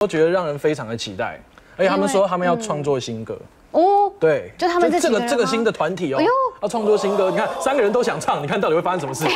都觉得让人非常的期待，而且他们说他们要创作新歌。哦，对，就他们这个这个新的团体哦要创作新歌，你看三个人都想唱，你看到底会发生什么事？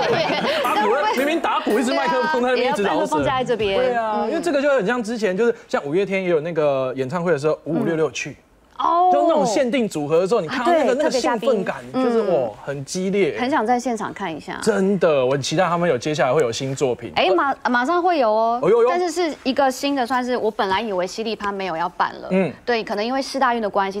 打鼓明明打鼓一支麦克风在那边一直饶舌也要麦克风，在这边。对啊，因为这个就很像之前就是像五月天也有那个演唱会的时候，五五六六去，哦。就那种限定组合的时候，你看到那个那个兴奋感，就是哇很激烈，很想在现场看一下。真的，我很期待他们有接下来会有新作品。哎，马马上会有哦，但是是一个新的，算是我本来以为犀利趴没有要办了，嗯。嗯，对，可能因为师大运的关系，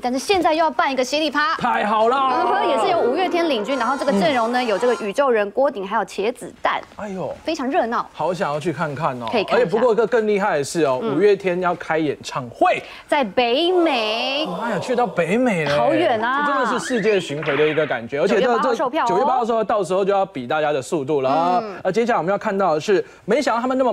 但是现在又要办一个犀利趴，太好了，也是由领军，然后这个阵容呢有这个宇宙人郭顶，还有茄子蛋，哎呦。非常热闹。好想要去看看哦，可以而且不过一个更厉害的是哦，五月天要开演唱会，在北美，妈呀，去到北美了，好远啊。这真的是世界巡回的一个感觉，而且9月8号售票九月八号售票，到时候就要比大家的速度了啊。呃，接下来我们要看到的是，没想到他们那么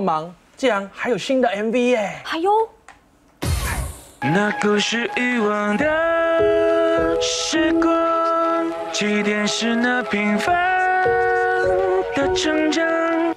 忙，竟然还有新的 MV 耶。哎呦那故事遗忘的时光，起点是那平凡的成长。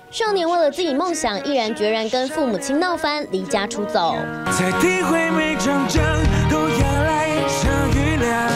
少年为了自己梦想，毅然决然跟父母亲闹翻，离家出走。才体会每场仗都要来场雨亮。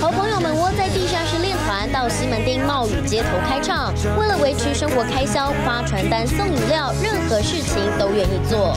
和朋友们窝在地下室练团，到西门町冒雨街头开唱。为了维持生活开销，发传单、送饮料，任何事情都愿意做。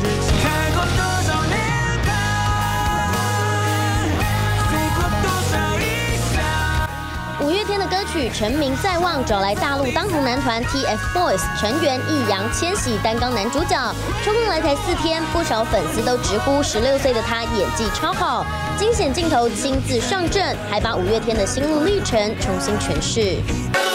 曲《成名在望》找来大陆当红男团 TFBOYS 成员易烊千玺担纲男主角。抽空来台四天，不少粉丝都直呼十六岁的他演技超好，惊险镜头亲自上阵，还把五月天的心路历程重新诠释。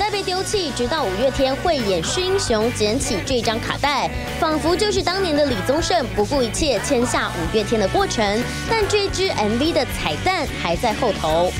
再被丢弃，直到五月天慧眼识英雄捡起这张卡带，仿佛就是当年的李宗盛不顾一切签下五月天的过程。但这支 MV 的彩蛋还在后头。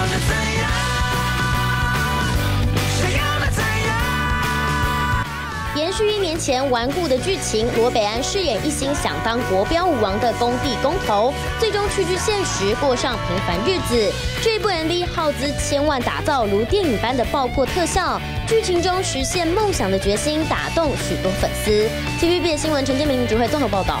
延续一年前顽固的剧情，罗北安饰演一心想当国标舞王的工地工头，最终屈居现实，过上平凡日子。这部 MV 耗资千万打造，如电影般的爆破特效，剧情中实现梦想的决心打动许多粉丝。TVB 新闻陈建明指挥综合报道。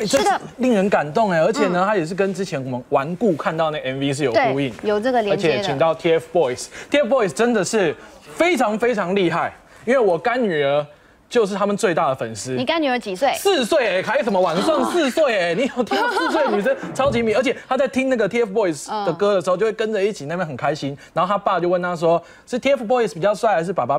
哎是的，令人感动哎，而且呢，它也是跟之前我们顽固看到那 MV 是有呼应，，有这个而连接的。且请到 TFBOYS，TFBOYS 真的是非常非常厉害，因为我干女儿就是他们最大的粉丝你。干女儿几岁？四岁哎，开什么玩笑？四岁哎，你有听到四岁女生超级迷，而且她在听那个 TFBOYS 的歌的时候，就会跟着一起那边很开心。然后她爸就问她说：“是 TFBOYS 比较帅，还是爸爸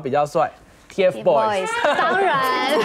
比较帅？”TFBOYS。当然。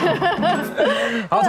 好，